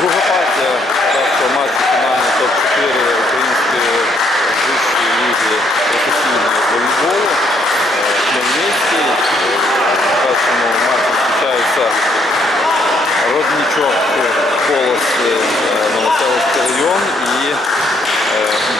Друга партія першого матчу фінального топ-4 української вищої ліги професійного волейболу. Е, Хмельницький. Е, В першому матчі зустрічаються Роднічок, Колос, Новоселовський район і е,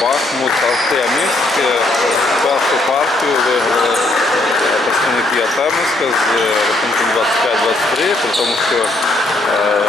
Бахмут Артемівськ. Е, Першу партію виграли е, представники Артемівська з е, рахунком 25-23, при тому, що е,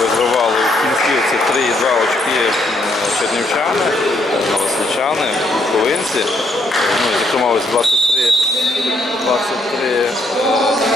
вигравали у кінцівці 3,2 очки чернівчани, новосничани, буковинці. Ну, зокрема, ось 23, 23 е,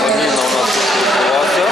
заміна у нас тут відбулася.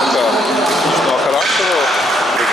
Така технічного характеру.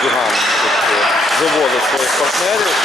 Дюган тут е, заводить своїх партнерів.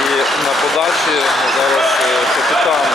І на зараз е, капітан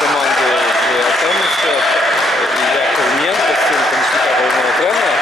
команди з Артемівська Ілля Корнієнко з цим помічника головного тренера.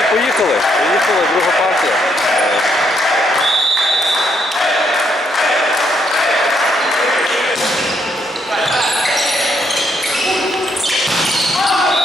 І поїхали. Поїхали, друга партія. Е,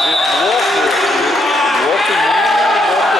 Від блоку, від блоку мінімум блоку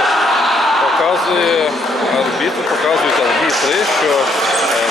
показує арбітр, показують арбітри, що е,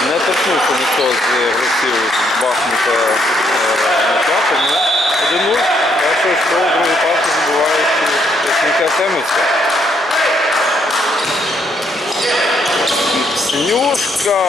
не ніхто з гравців Бахмута тому 1-0. Першого що в другій партії забувають представники Артемівська. Снюшка!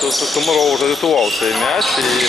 Тут Комаров вже рятував цей м'яч і е,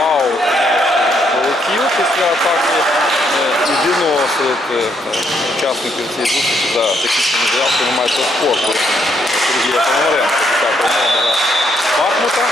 аут полетів після атаки єдиного серед е, учасників цієї зустрічі за технічними заявками майстра спорту Сергія Пономаренка, 10 номера Бахмута.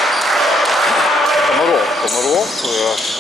Комаров. Комаров. е, е,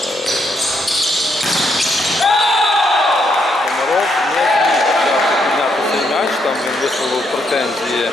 Комаров не зміг підняти цей м'яч, там він висловив претензії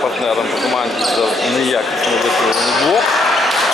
партнерам по команді за неякісно висловлений блок,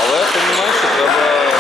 але тим не менше треба вже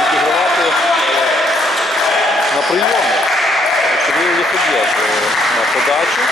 відігравати е, на прийомі. Кирил е, на подачу.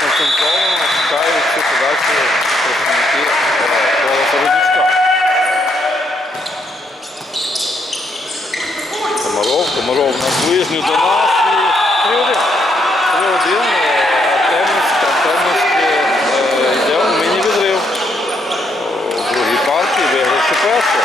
Концентровано чекають цю подачу представники е, Колоса Комаров, Комаров на ближню до нас і 3-1. 3-1. е, Артемівськ, Артемівськ йде мені відрив. Другій партії вигравши першу.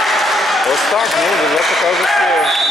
Ось так, ну, настрій був такий,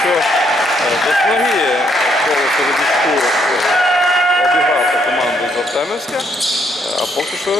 що е, до снаги коло середнячку обіграти команду з Артемівська. Е, А поки що,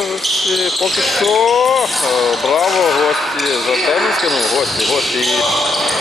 поки що е, браво, гості з Артемівська, ну гості, гості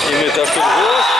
і, ми теж тут гості.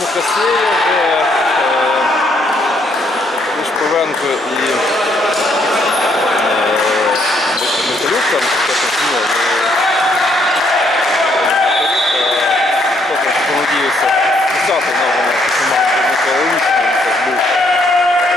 Мукасеєв, е, е, Лишповенко і Михайлюк там, ну, хто там понадіявся писати на команду Микола Лічний, був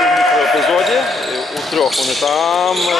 у мікроепізоді. У трьох вони там. е,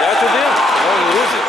5-1, шановні друзі.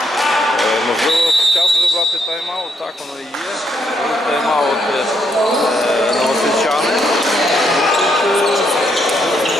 Е, Можливо, час вибрати тайм-аут, так воно і є. Тайм-аут е, е, новосельчани. Ну, тут, е,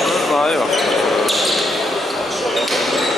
Не знаю.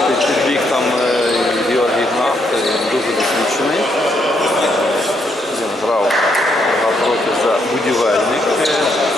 Під- Підбіг там е, Георгій Гнат, е, він дуже досвідчений. Е, Він грав багато років за будівельник е,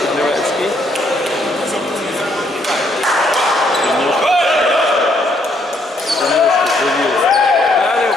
Чернівецький. Синюшка Синюшка завів партнерів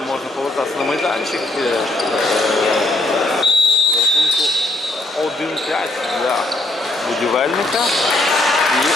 і можна повертатися на майданчик. е, е, За рахунку 1-5 для будівельника і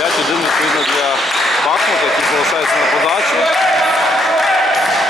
5-1 відповідно для Бахмута, який залишається на подачі.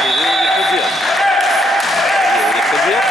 Кирил Ліходєв. Кирил Ліходєв.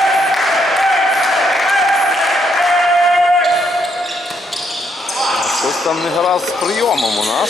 Гаразд з прийомом у нас.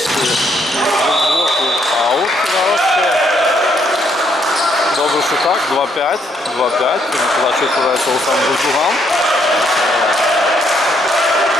Аут зараз. е, Добре, що так. 2-5. 2-5. Подача відправляється Олександр Дуган.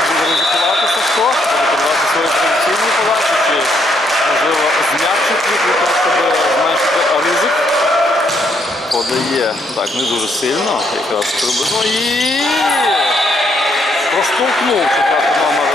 Буде ризикувати Сашко, буде подавати свої традиційні подачі, чи можливо зм'якшить їх для того, щоб зменшити ризик. Подає так не дуже сильно, якраз приблизно. І проштовхнув четвертий номер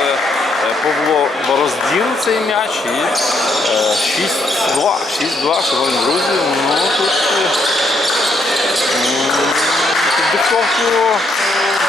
Павло Бороздін цей м'яч і 6 6-2. 6-2, шановні друзі. Ну тут е, м, під диктовку е,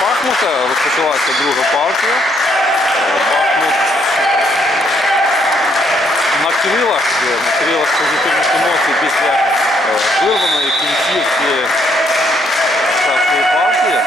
Бахмута розпочалася друга партія. Е, Бахмут на крилах, е, на крилах позитивних емоцій після е, вирваної кінцівки першої партії,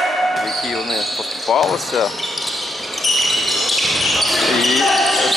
в якій вони поступалися.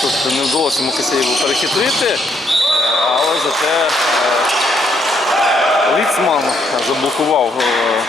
Тут не вдалося Мукасеєву перехитрити, е, але зате е, Ліцман заблокував е,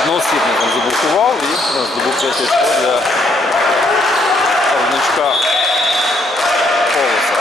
одноосібником заблокував і здобув третє очко для Рудничка Колоса.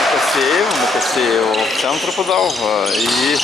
Мукасеєв, Мукасеєв в центр подав і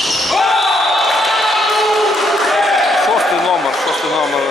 шостий номер, шостий номер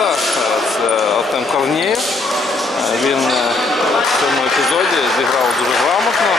е, це Артем Корнієв. Він е, в цьому епізоді зіграв дуже грамотно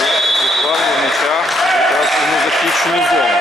і відправив м'яча якраз у незахищену зону.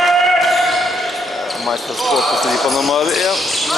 Майстер спорту тоді Пономарєв. Ну,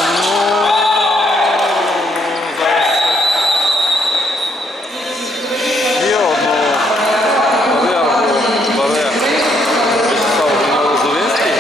зараз ще одну перерву бере Вячеслав Лозовинський.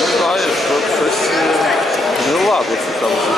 Не що щось е, не ладиться там з.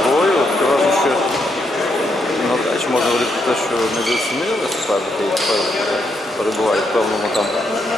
Таке враження, що навряд чи можна говорити те, що недооцінили суперники і тепер перебувають в певному там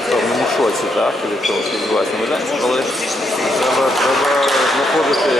в певному шоці, так, від того, що відбувається на але треба, треба знаходити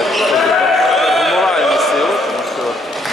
моральні сили, тому що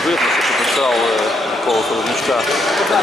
видно, що потенціал е, Миколи Солодничка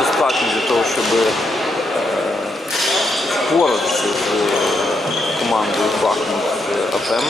достатній для того, щоб е, впоратися з командою Бахмут АТМ.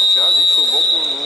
Хоча з іншого боку, ну,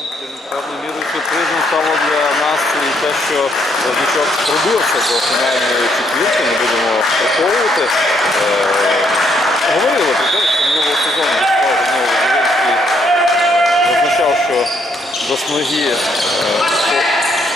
певною мірою сюрпризом стало для нас і те, що Возничок пробився до фінальної четвірки, не будемо приховувати. Е, говорили про те, що минулого сезону Вячеслав Гриньов Зеленський що до сноги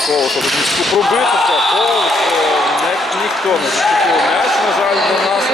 Колоса Возничку пробитися, Колос е, ніхто не зачепив м'яч, на жаль, для нас.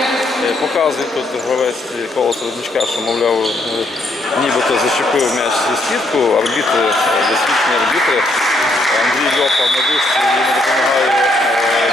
Е, Показує тут гравець Колоса Возничка, що, мовляв, е, нібито зачепив м'яч зі сітку, арбітри, досвідчені арбітри. Андрій Льопа на вишці йому допомагає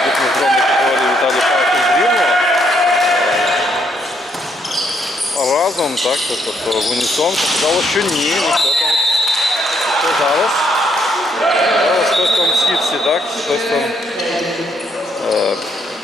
дітноздромний категорії Віталій Павлович Рівного. Разом, так, тобто в унісон сказало, що ні, ніхто там. Хто зараз? Зараз хтось там в сітці, так? Хтось там е,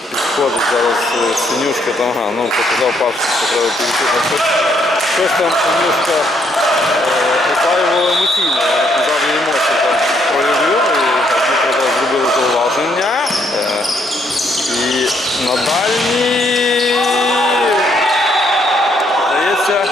підходить зараз е, синюшка там, ага, ну показав папку, що треба підійти на щось. Щось там синюшка Осаювало емоційно, я казав, і емоції там проявив, і Дмитро зробили зауваження. Е, і на дальній, здається,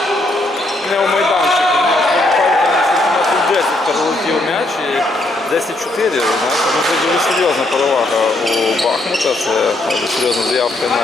не у майданчику. У нас буквально там сантиметрів 10 перелетів м'яч і 10-4. Знаєте, ну, це дуже серйозна перевага у Бахмута. Це дуже серйозна заявка на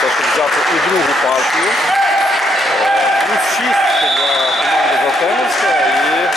те, щоб взяти і другу партію. Е, Плюс 6 для команди Залтенівська і, е,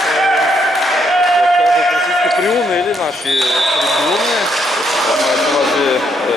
як кажуть російські приунили наші трибуни. Мають на увазі е,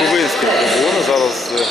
буковинські трибуни. Зараз е,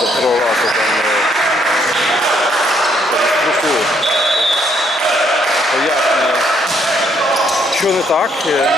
Петро Раса там е, через трубку пояснює, що не так. Е,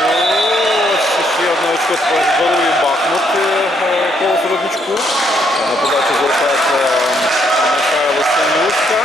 Ну, ще одне очко дарує Бахмут е, коло Рудничку. На подачі залишається Михайло Синюшка.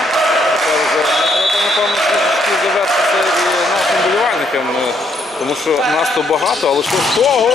Тепер вже не треба, напевно, трішечки завершити і нашим болівальникам, е, тому що нас то багато, але що того?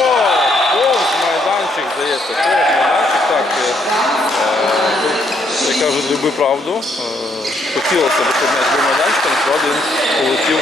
Повз майданчик, здається, повз майданчик, так. е, е, як кажуть, люби правду. Е, Хотілося б, щоб м'яч був майданчиком, справді він полетів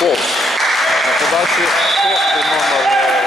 повз. На подачі шостий номер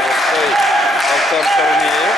гостей Артем Корнієв.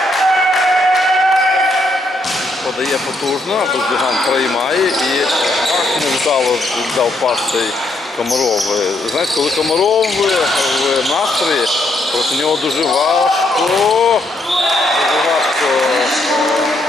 Подає потужно, Безбіган приймає і ах, невдало віддав пас цей Комаров. Знаєте, коли Комаров в настрої, проти нього дуже важко, дуже важко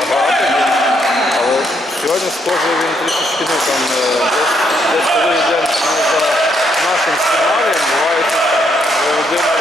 грати. Але сьогодні, схоже, він трішечки ну, там, е, десь, десь коли за нашим сценарієм, буває Володимир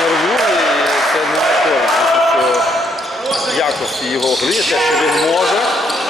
нервує і це не користь, що якості його гри, те, що він може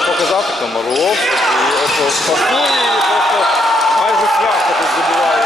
показати Комаров, і от пасує і просто майже свято тут забуває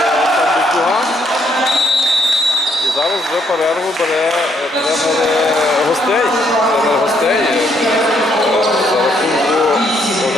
перерву бере тренер е, гостей. Тренер гостей. Е, За рахунку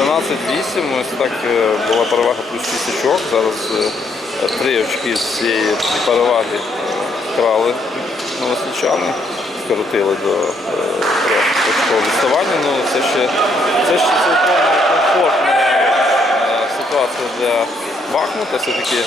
11-8. Ось так е, була перевага плюс 6 очок. Зараз три очки з цієї переваги крали новослічани, скоротили до трьох відставання. Ну, це ще, це ще цілком комфортна ситуація для Бахмута. Все-таки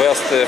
вести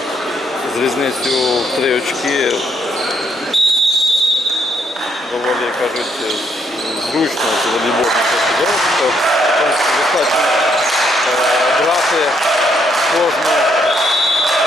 з різницею в три очки доволі як кажуть зручно це волейбольна точки. Тобто, Достатньо брати кожну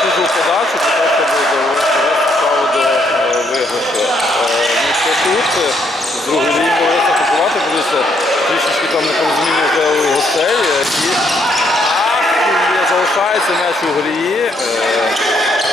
чужу подачу для щоб довести справу до е, виграшу. Е, ну, тут е, з другої лінії можна атакувати, подивіться, трішечки там непорозуміння у гостей. і залишається м'яч у грі. Е,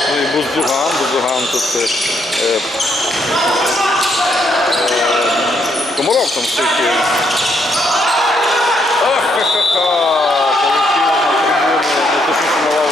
Ну і Буздуган, Буздуган тут е, е, Комаров там стільки. Полетів на трибуни, не точніше на лаву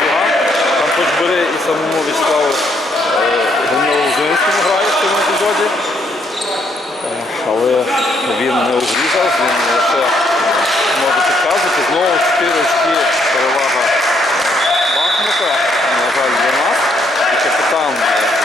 Буган. Там хоч бери і самому Вячеславу Гумнову Зеленському грає в цьому епізоді. Але він не угрізав, він лише. Знову 4 очки перевага Бахмута. На жаль, для нас. І капітан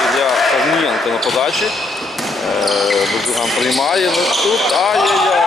Ілля Корнієнко на подачі. Е, Бузуган приймає, ну тут ай-яй-яй.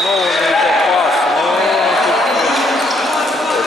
Знову не йде пас. Ну,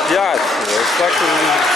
5. Ось так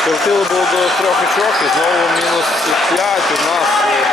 скоротили було до трьох очок і знову мінус 5 у нас е,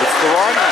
відставання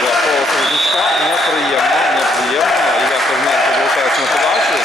для того Сердючка. Неприємно, неприємно. Ілля Корнієнко повертається на подачі.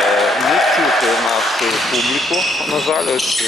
Е, Не чути нашу публіку, на жаль. Ось,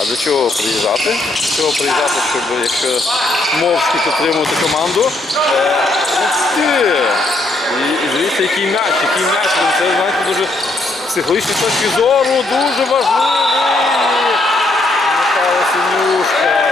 а до чого приїжджати? До чого приїжджати, щоб якщо мовчки підтримувати команду. Е! І, і дивіться, який м'яч, який м'яч. Це знаєте, дуже з психологічної точки зору, дуже важливий. Михайло Синюшка.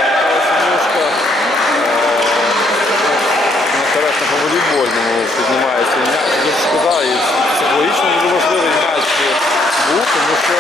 Коректно по волейбольному піднімається м'яч. Дуже шкода. І психологічно дуже важливий м'яч був, тому що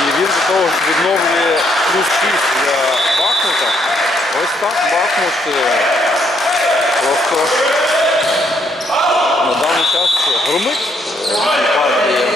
і він до того ж відновлює плюс 6 для Бахмута. Ось так Бахмут е, просто на даний час громить партії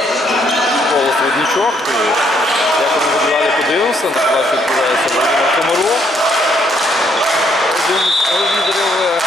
голос Воднічок. І Як будуть далі подивимося, на подачу відповідається Володимир Комаров. Один з лідерів е,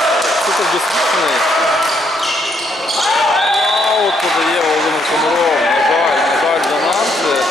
супер досвідчений. А от подає Володимир Комаров. На жаль, на жаль для нас. е,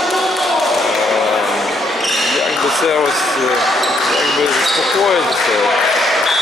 Це ось, е, якби заспокоїтися.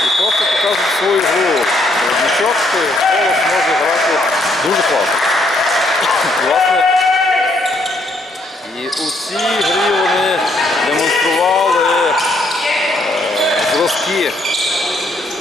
І просто показувати свою гру. Водничок голос може грати дуже класно. Власне, і у цій грі вони демонстрували е, зразки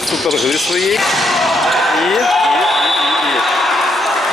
супергри своєї. І, і, і, і, і.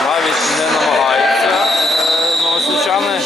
навіть не намагаються е, новослічани.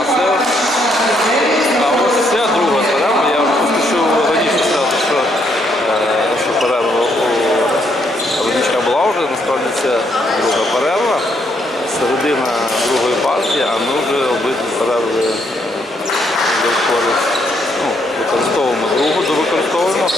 А це, а ось це друга перерва. Я вже поспішив раніше сказати, що, е, що перерва у Водничка була вже, насправді це друга перерва. Середина другої партії, а ми вже обидві перерви використовуємо, ну, використовуємо другу, довикористовуємо.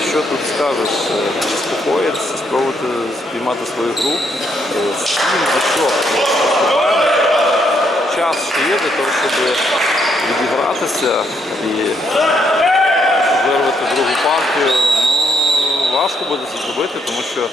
І що тут скажеш? Е, Заспокоїтися, спробувати спіймати свою гру. Е, З чим за що поступаємо. Час ще є для того, щоб відігратися і вирвати другу партію. Ну, важко буде це зробити, тому що е,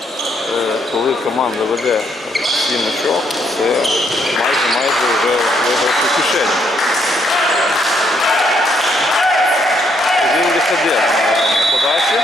коли команда веде 7 очок, це майже майже вже виграти кишені. Кирил Ліхадєв на, на подачі.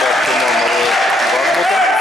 Перший номер Бахмута.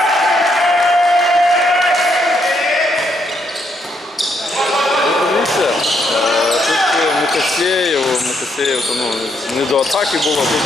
Е, тут Микасєєв, Микасєєв ну, не до атаки було тут.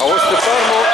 А ось тепер ну,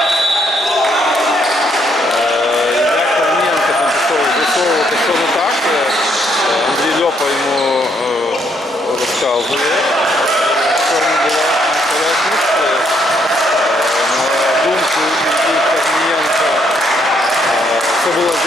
е, Ілля Корнієнко там пішов з'ясовувати, що не так. Е, Андрій Льопа йому е, розказує, е, в чому була некоректність. Е, На думку Іллі Корнієнка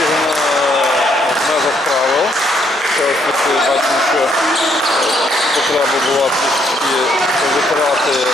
е, це в межах правил. Е, бачимо, що потреба була трішки витирати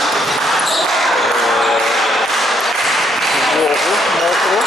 Вову мокру.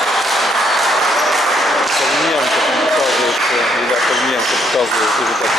Корнієнко там показується, Ілля Корнієнко показує дуже так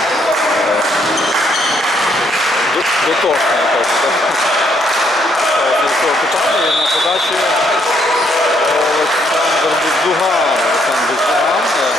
е, дотошно, цього питання на подачі Олександр Бездуган. Олександр Бездуган. е,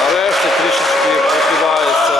Нарешті трішечки прокидається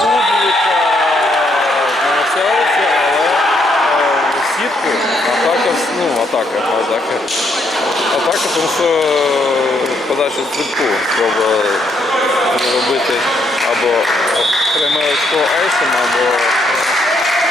публіка на Новоселиці, але е, в сітку атака, ну, атака, атака. Атака, тому що подача стрибку треба зробити або пряме очко ейсом, або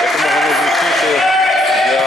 якомога незручніше для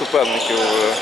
суперників е,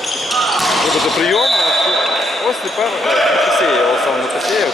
зробити прийом. Ось тепер Микасєєв, Олександр Микасєєв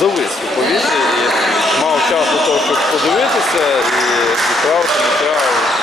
завис у повітрі і мав час для того, щоб подивитися і відправити м'яча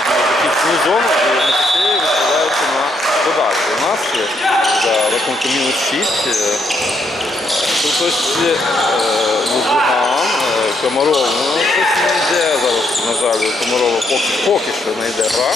на захисну зону, і Микасєєв відправляється на подачу. У нас за рахунком мінус 6. е, Тут ось е, Лузуган, е, Комаров, ну щось не йде зараз, на жаль, Комарова поки, поки що не йде гра.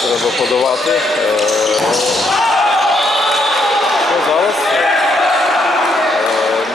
Треба подавати. Е, Що зараз? Е,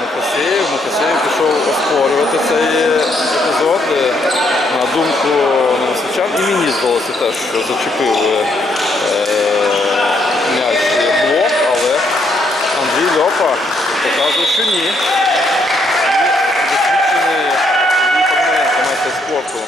Микасеєв. Микасеєв пішов оспорювати цей епізод. Е, На думку новосельчан. І мені здалося теж, що зачепив м'яч блок, але Андрій Льопа показує, що ні. Пономаренко, майстер спорту.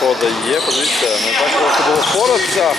Подає, подивіться, не так просто було впоратися.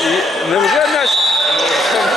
І невже м'яч,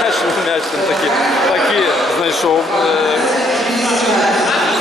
м'яч, м'яч там таки, таки знайшов е,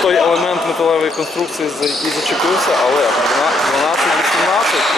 той елемент металевої конструкції, за який зачепився, але 12-18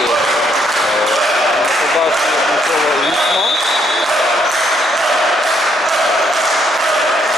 е, подачі Микола.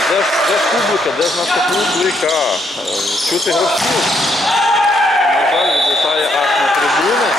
Де ж, де ж публіка, де ж наша публіка? Е, Чути гравців. Трибуни.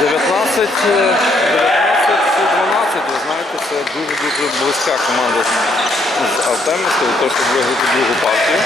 19, е, 19 12, ви знаєте, це дуже-дуже близька команда з, Артемівська для щоб виграти другу партію.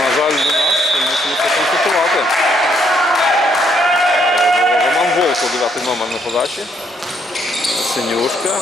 На жаль, для нас мусимо це констатувати. Е, Роман Волко, 9 номер на подачі. Синюшка.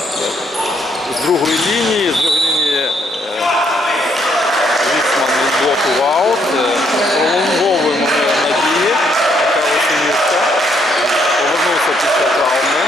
З другої лінії, з другої лінії е, Віцман відблокував аут. Е, Пролонговуємо ми надії. Така Синюшка. Повернувся після травми.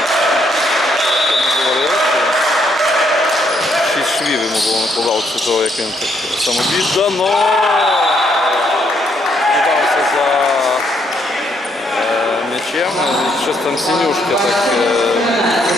Що ми говорили, що шість швів йому було накладав після того, як він самовіддано кидався за е, м'ячем. Щось там Синюшка так е,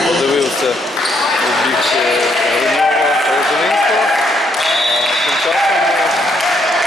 подивився у бік е, Гриньова Полозининського. Тим часом е,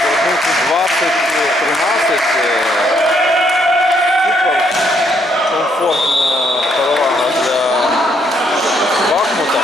рахунку 20-13 е, супер комфортна перевага для Бахмута.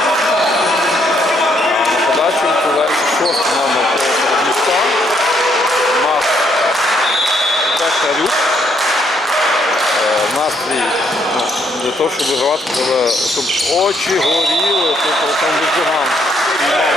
А на подачу відповідається шостий номер Передмістка. Макс Бехарюк. Е, Настрій ну, для того, щоб вигравати, треба, щоб очі горіли, тут там піймав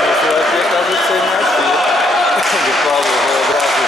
можливість, як кажуть, цей м'яч і відправив його одразу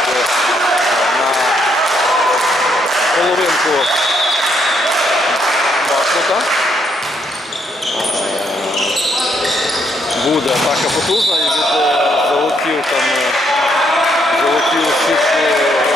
на половинку Бахмута. Буде атака потужна і від е, залетів там е, залетів гравець е,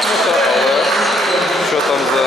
Бахмута, але що там за.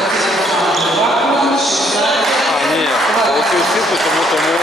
А, ні, залетів сітку, тому тому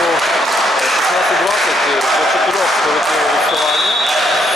16-20 до 4 полетіло відставання.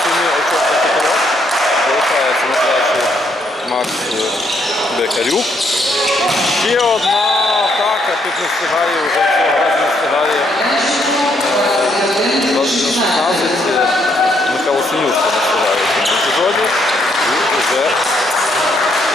Сумі очок до 4. Залишається на плечі Макс е, Бекарюк. Ще одна атака, тут не встигає, вже цього разу не встигає. 2016 Михайло Синюшко не встигає в цьому епізоді. І вже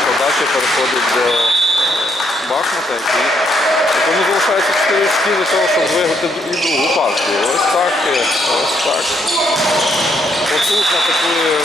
подача переходить до Бахмута, який тому залишається 4 очки для того, щоб виграти другу партію. Ось так, ось так. Такий м,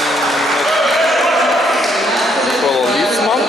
Микола Ліцман.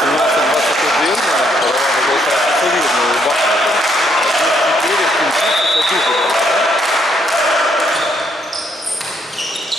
17-21, перевага залишається солідною у Бахмута. 4 в кінці це дуже багато.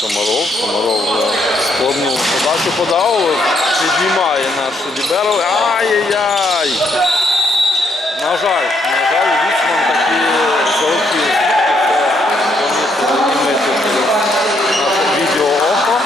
Комаров. Комаров е, складну подачу подав. Піднімає наш Ліберов. Ай-яй-яй! На жаль, на жаль, Віцман такі залетів. Це помітили і ми тут наше відео око.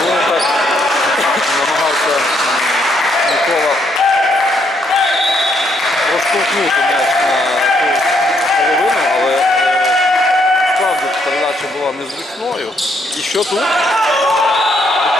Ну, так намагався Микола проштовхнути м'яч на ту половину, але е, справді передача була незручною. І що тут?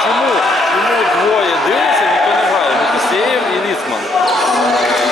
Чому? Чому двоє дивляться, ніхто не грає? Микисеєв і Ліцман. Е,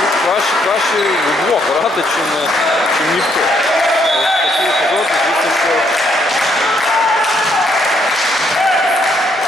тут краще, краще вдвох грати, чим, чим ніхто. Ось такий епізод, звісно, що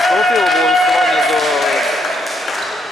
Справедливо було відставання до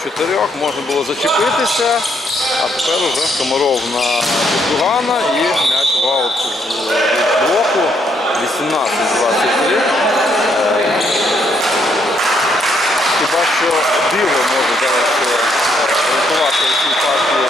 чотирьох, можна було зачепитися, а тепер вже Комаров на Бутугана і м'яч в аут від блоку 18-23. Е, Хіба що диво може зараз е, рятувати цій партії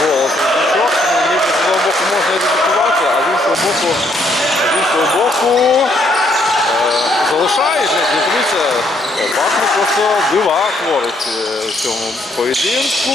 голос Рудничок. Ну, ніби з одного боку можна і рятувати, а з іншого боку, з іншого боку е, дивіться, Бахмут просто дива творить е, в цьому поєдинку.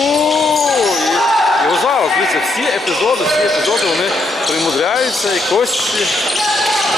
І його зараз, дивіться, всі епізоди, всі епізоди вони примудряються якось,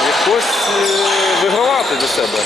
якось е, вигравати для себе.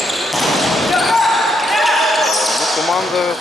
Ну, команда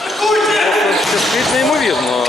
просто неймовірно.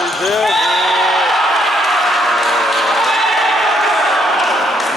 І е,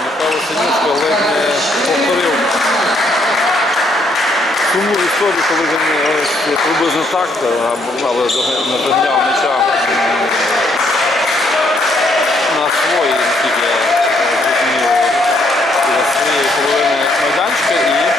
Михайло Синюшко ледь не повторив сумну історію, коли він е, приблизно так, е, але дога- наздогняв м'яча на свої, наскільки я е, своєї половини майданчика і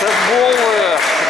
сетбол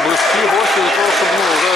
близькі гості до того, щоб ну, вже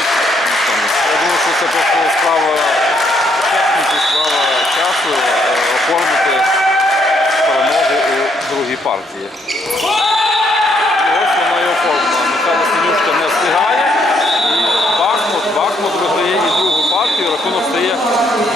я думаю, що це просто справа техніки, справа часу оформити перемогу у другій партії. І ось вона і оформлена. Михайло Синюшка не встигає. І Бахмут, Бахмут виграє і другу партію. Рахунок стає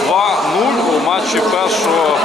2-0 у матчі першого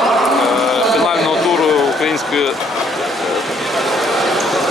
е, фінального туру української е,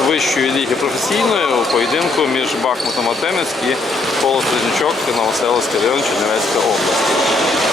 вищої ліги у поєдинку між Бахмутом Артемівськ і Полос Різничок, Новоселицький район Чернівецької область.